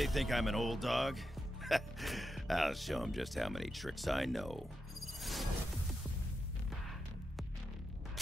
They think I'm an old dog? I'll show them just how many tricks I know.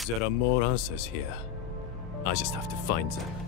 There are more answers here. I just have to find them.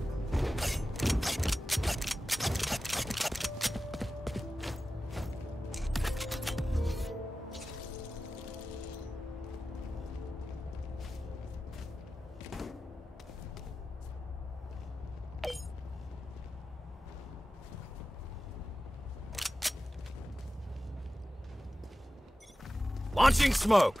Launching smoke!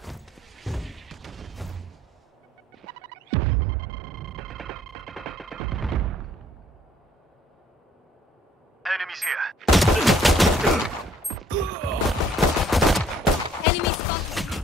Enemies here. Enemy spotted.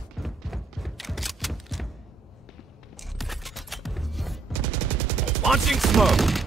Launching smoke!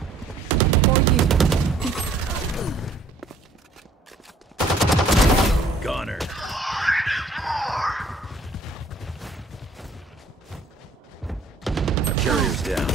Carrier's down.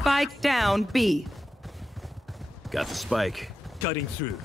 Spike down B. Got the spike. Cutting through.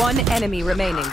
One enemy remaining.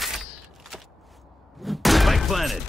Spike planted.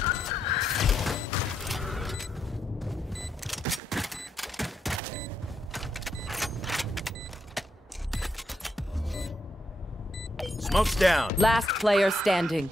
Smoke's down. Last player standing.